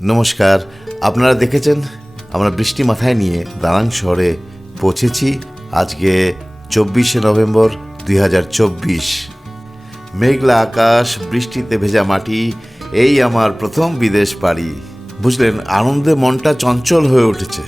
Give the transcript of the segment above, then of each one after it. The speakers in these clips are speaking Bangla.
নমস্কার, আপনারা দেখেছেন, আমরা বৃষ্টি মাথায় নিয়ে দানাং শহরে পৌঁছেছি আজকে চব্বিশে নভেম্বর দুই হাজার চব্বিশ। মেঘলা আকাশ, বৃষ্টিতে ভেজা মাটি, এই আমার প্রথম বিদেশ পাড়ি বুঝলেন, আনন্দে মনটা চঞ্চল হয়ে উঠেছে।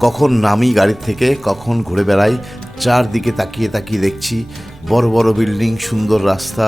কখন নামি গাড়ির থেকে, কখন ঘুরে বেড়াই, চারদিকে তাকিয়ে তাকিয়ে দেখছি, বড় বড় বিল্ডিং, সুন্দর রাস্তা।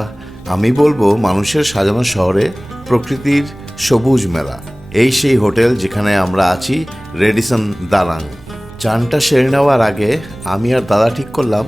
আমি বলব, মানুষের সাজানো শহরে প্রকৃতির সবুজ মেলা। এই সেই হোটেল যেখানে আমরা আছি, রেডিসন দালাং চানটা সেরে নেওয়ার আগে আমি আর দাদা ঠিক করলাম,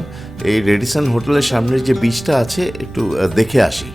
এই রেডিসন হোটেলের সামনের যে বীজটা আছে, একটু দেখে আসি।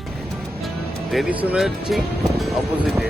রেডিসনের ঠিক অপোজিটে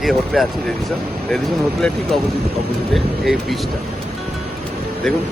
যে হোটেলে আছি রেডিসন রেডিসন হোটেলের ঠিক অপোজিট অপোজিটে এই বিচটা দেখুন।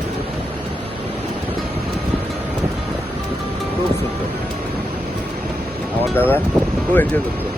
খুব সুন্দর। আমার দাদা খুব এনজয় করতো।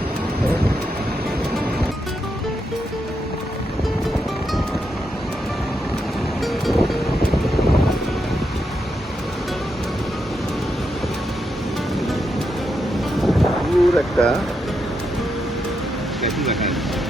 স্ট্যাচু দেখা যাচ্ছে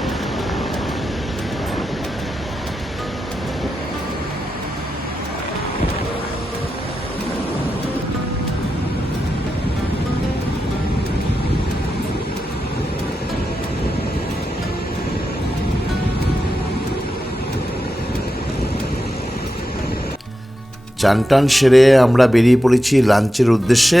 চান টান সেরে আমরা বেরিয়ে পড়েছি লাঞ্চের উদ্দেশ্যে।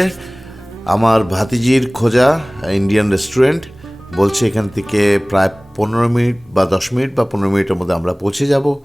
আমার ভাতিজির খোঁজা ইন্ডিয়ান রেস্টুরেন্ট বলছে এখান থেকে প্রায় পনেরো মিনিট বা দশ মিনিট বা পনেরো মিনিটের মধ্যে আমরা পৌঁছে যাব।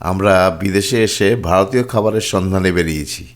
আমরা বিদেশে এসে ভারতীয় খাবারের সন্ধানে বেরিয়েছি।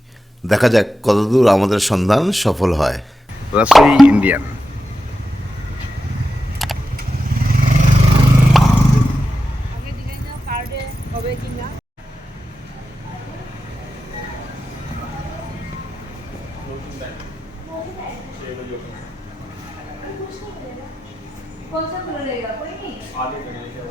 দেখা যাক কতদূর আমাদের সন্ধান সফল হয়। রাসোই ইন্ডিয়ান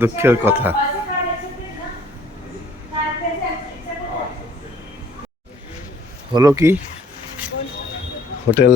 দুঃখের কথা। হলো কি? হোটেল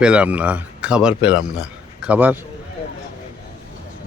পেলাম না, খাবার পেলাম না। খাবার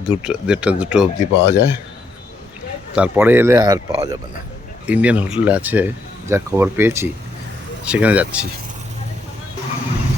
দুটো, দেড়টা দুটো অবধি পাওয়া যায়। তারপরে এলে আর পাওয়া যাবে না। ইন্ডিয়ান হোটেলে আছে, যা খবর পেয়েছি, সেখানে যাচ্ছি।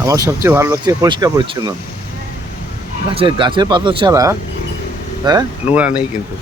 আমার সবচেয়ে ভালো লাগছে পরিষ্কার পরিচ্ছন্ন। গাছের গাছের পাতা ছাড়া হ্যাঁ নোংরা নেই কিন্তু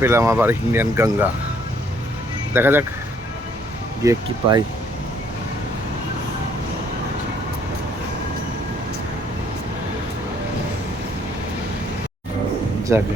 পেলাম আবার ইন্ডিয়ান গঙ্গা দেখা যাক, গিয়ে কি পাই। যাক,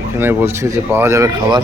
এখানে বলছে যে পাওয়া যাবে খাবার।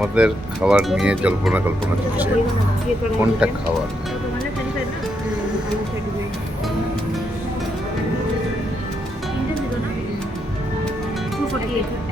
আমাদের খাবার নিয়ে জল্পনা কল্পনা চলছে কোনটা খাবার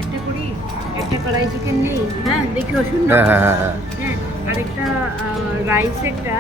একটা করি একটা কড়াই চিকেন নেই হ্যাঁ হ্যাঁ হ্যাঁ হ্যাঁ। হ্যাঁ হ্যাঁ আরেকটা রাইস একটা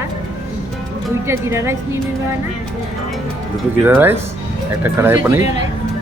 দুইটা জিরা রাইস নিয়ে নিলে হয় না দুটো জিরা রাইস। একটা কড়াই পানির।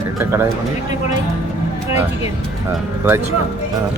একটা কড়াই পানির একটা কড়াই কড়াই হ্যাঁ। চিকেন হ্যাঁ কড়াই চিকেন হ্যাঁ।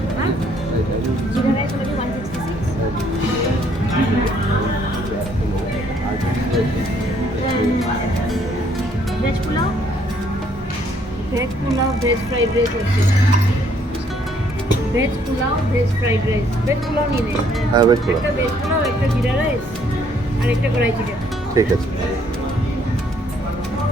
Veg pulao veg pulao veg fried rice হচ্ছে veg pulao veg fried rice veg pulao নিয়ে হ্যাঁ একটা ভেজ পোলাও একটা জিরা রাইস আর একটা কড়াই চিকেন ঠিক আছে।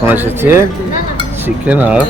এখন এসেছে চিকেন আর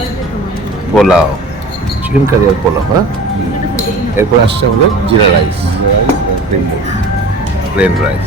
পোলাও। চিকেন কারি আর পোলাও হ্যাঁ? এরপর আসছে আমাদের জিরা রাইস প্লেন রাইস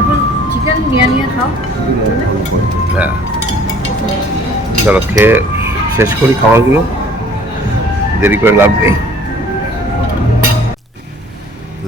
এখন চিকেন নিয়ে নিয়ে খাও। হ্যাঁ। চলো খেয়ে শেষ করি খাবারগুলো। দেরি করে লাভ নেই।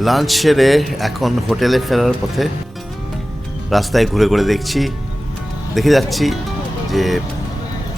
লাঞ্চ সেরে এখন হোটেলে ফেরার পথে রাস্তায় ঘুরে ঘুরে দেখছি দেখে যাচ্ছি যে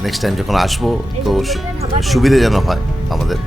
নেক্সট টাইম যখন আসব, তো সুবিধে যেন হয় আমাদের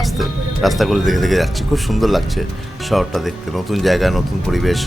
আসতে। রাস্তাগুলো দেখে দেখে যাচ্ছি। খুব সুন্দর লাগছে শহরটা দেখতে। নতুন জায়গা, নতুন পরিবেশ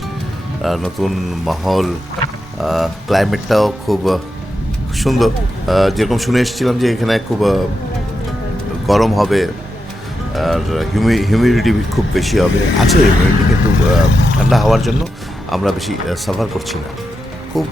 নতুন মহল ক্লাইমেটটাও খুব সুন্দর। যেরকম শুনে এসেছিলাম যে এখানে খুব গরম হবে, আর হিউমি হিউমিডিটি খুব বেশি হবে। আছে হিউমিডিটি কিন্তু ঠান্ডা হওয়ার জন্য আমরা বেশি সাফার করছি না। খুব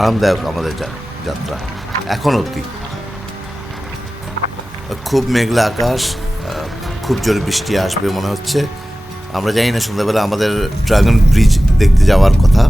আরামদায়ক আমাদের যাত্রা, এখন অবধি। খুব মেঘলা আকাশ খুব জোরে বৃষ্টি আসবে মনে হচ্ছে। আমরা জানি না সন্ধ্যাবেলা আমাদের ড্রাগন ব্রিজ দেখতে যাওয়ার কথা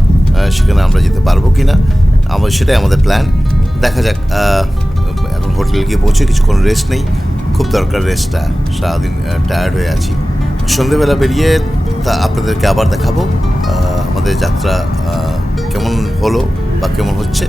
সেখানে আমরা যেতে পারব কি না আমার, সেটাই আমাদের প্ল্যান। দেখা যাক এখন হোটেলে গিয়ে পৌঁছে কিছুক্ষণ রেস্ট নেই। খুব দরকার রেস্টটা, সারাদিন টায়ার্ড হয়ে আছি। সন্ধ্যেবেলা বেরিয়ে তা আপনাদেরকে আবার দেখাবো আমাদের যাত্রা কেমন হলো বা কেমন হচ্ছে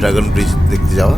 ড্রাগন ব্রিজ দেখতে যাওয়া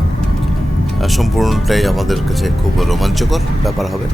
সম্পূর্ণটাই আমাদের কাছে খুব রোমাঞ্চকর ব্যাপার হবে।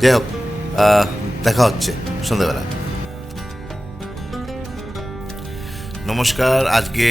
যাই হোক দেখা হচ্ছে সন্ধ্যাবেলা। নমস্কার, আজকে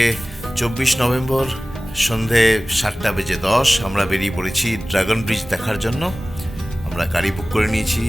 চব্বিশ নভেম্বর, সন্ধে সাতটা বেজে দশ, আমরা বেরিয়ে পড়েছি ড্রাগন ব্রিজ দেখার জন্য। আমরা গাড়ি বুক করে নিয়েছি।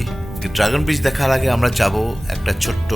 ড্রাগন ব্রিজ দেখার আগে আমরা যাব একটা ছোট্ট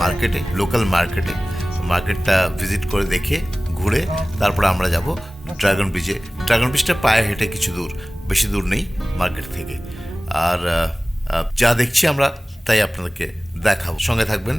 মার্কেটে লোকাল মার্কেটে মার্কেটটা ভিজিট করে দেখে ঘুরে তারপরে আমরা যাব ড্রাগন ব্রিজে ড্রাগন ব্রিজটা পায়ে হেঁটে কিছু দূর বেশি দূর নেই মার্কেট থেকে। আর যা দেখছি আমরা তাই আপনাদেরকে দেখাবো। সঙ্গে থাকবেন.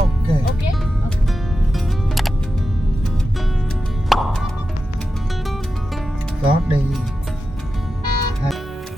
ওকে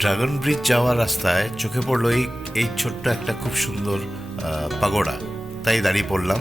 ড্রাগন ব্রিজ যাওয়ার রাস্তায় চোখে পড়ল এই এই ছোট্ট একটা খুব সুন্দর পাগোড়া। তাই দাঁড়িয়ে পড়লাম।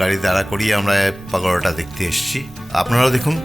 গাড়ি দাঁড়া করিয়ে আমরা পাগোড়াটা দেখতে এসেছি। আপনারাও দেখুন।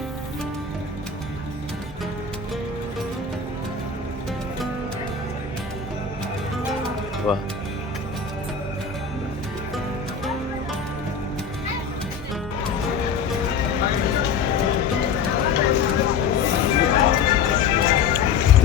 বাহ।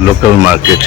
লোকাল মার্কেট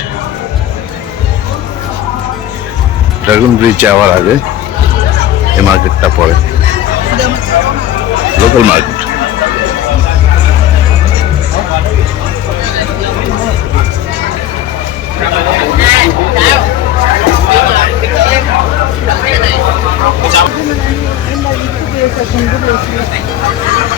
ড্রাগন ব্রিজ যাওয়ার আগে এই মার্কেটটা পড়ে। local market.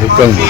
육강부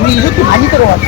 우리 이렇게 많이 들어왔어?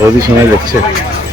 어디서나 먹지?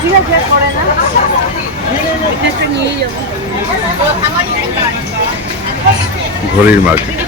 ঠিক আছে করে ঘড়ির মার্কেট।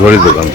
ঘড়ির দোকান।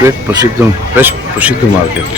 বেশ প্রসিদ্ধ বেশ প্রসিদ্ধ market.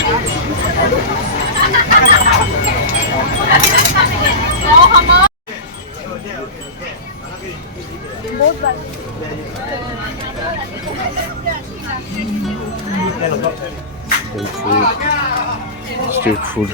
Street food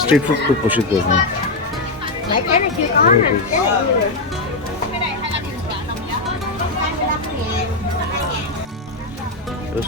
street food খুব প্রসিদ্ধ এখানে।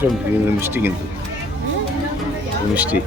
সব মিষ্টি কিন্তু মিষ্টি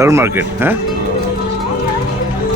দারুণ মার্কেট হ্যাঁ?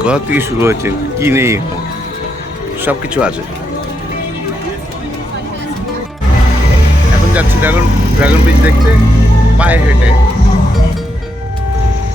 কোথা থেকে শুরু হয়েছে, কি নেই সব কিছু আছে। এখন যাচ্ছি ড্রাগন ড্রাগন ব্রিজ দেখতে, পায়ে হেঁটে।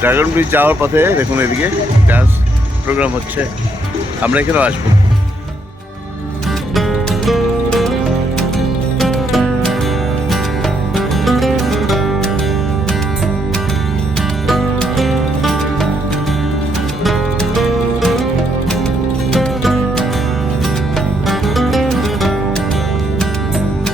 ড্রাগন ব্রিজ যাওয়ার পথে, দেখুন এদিকে ডান্স প্রোগ্রাম হচ্ছে। আমরা এখানেও আসব।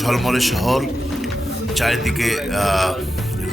ঝলমলে শহর, চারিদিকে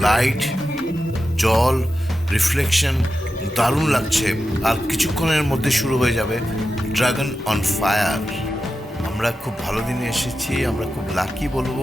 লাইট জল রিফ্লেকশন দারুণ লাগছে। আর কিছুক্ষণের মধ্যে শুরু হয়ে যাবে ড্রাগন অন ফায়ার আমরা খুব ভালো দিনে এসেছি, আমরা খুব লাকি বলব।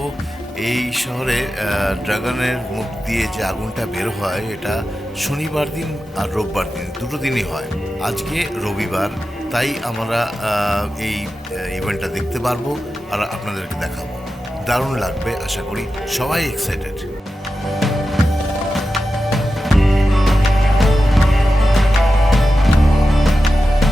এই শহরে ড্রাগনের মুখ দিয়ে যে আগুনটা বের হয়, এটা শনিবার দিন আর রোববার দিন, দুটো দিনই হয়। আজকে রবিবার, তাই আমরা এই ইভেন্টটা দেখতে পারব আর আপনাদেরকে দেখাবো। দারুণ লাগবে আশা করি। সবাই এক্সাইটেড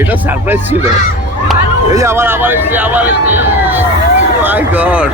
এটা সারপ্রাইজ ছিল। এই যে আবার আবার এসছে আবার এসছে। মাই গড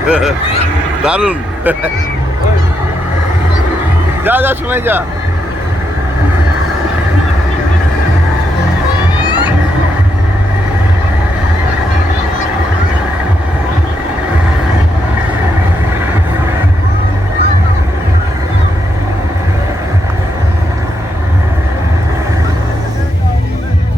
দারুণ। যা যা শুনে যা।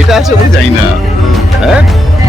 এটা আছে জানি না। হ্যাঁ?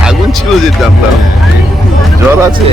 আগুন ছিল যে জানতাম জল আছে।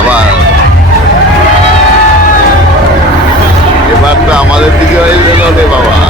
আবার। এবার তো আমাদের দিকে হয়ে গেল রে বাবা।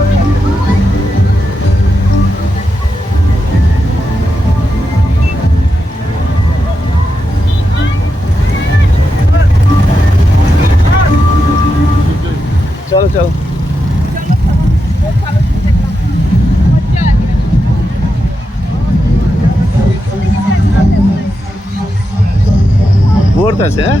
ভোট আছে হ্যাঁ?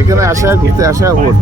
এখানে আসা, ঘুরতে আসা, ভোট।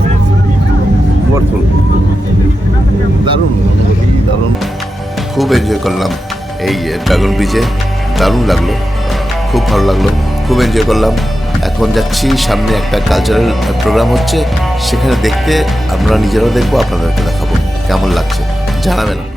ভোট দারুণ দারুণ। খুব এনজয় করলাম এই ড্রাগন ব্রিজে দারুণ লাগল, খুব ভালো লাগল, খুব এনজয় করলাম। এখন যাচ্ছি, সামনে একটা কালচারাল প্রোগ্রাম হচ্ছে। সেখানে দেখতে আমরা নিজেরাও দেখব, আপনাদেরকে দেখাবো। কেমন লাগছে? জানাবেন।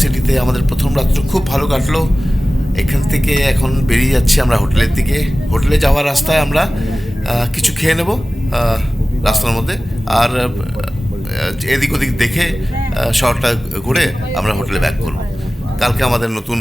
সিটিতে আমাদের প্রথম রাত্র খুব ভালো কাটলো। এখান থেকে এখন বেরিয়ে যাচ্ছি আমরা হোটেলের দিকে। হোটেলে যাওয়ার রাস্তায় আমরা কিছু খেয়ে নেব রাস্তার মধ্যে। আর এদিক ওদিক দেখে শহরটা ঘুরে আমরা হোটেলে ব্যাক করব। কালকে আমাদের নতুন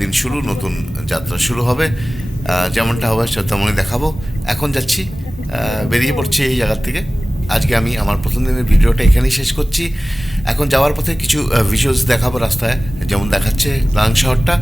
দিন শুরু, নতুন যাত্রা শুরু হবে। যেমনটা হবে তেমনই দেখাবো। এখন যাচ্ছি বেরিয়ে পড়ছি এই জায়গার থেকে। আজকে আমি আমার প্রথম দিনের ভিডিওটা এখানেই শেষ করছি। এখন যাওয়ার পথে কিছু ভিজুয়ালস দেখাবো রাস্তায়, যেমন দেখাচ্ছে লাং শহরটা।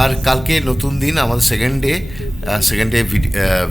আর কালকে নতুন দিন, আমাদের second day second day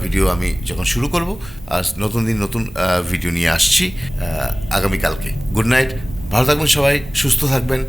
video আমি যখন শুরু করব, আর নতুন দিন নতুন ভিডিও নিয়ে আসছি আগামীকালকে গুড নাইট ভালো থাকবেন সবাই, সুস্থ থাকবেন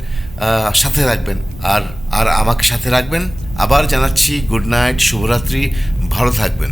সাথে রাখবেন আর আর আমাকে সাথে রাখবেন। আবার জানাচ্ছি গুড নাইট শুভরাত্রি, ভালো থাকবেন।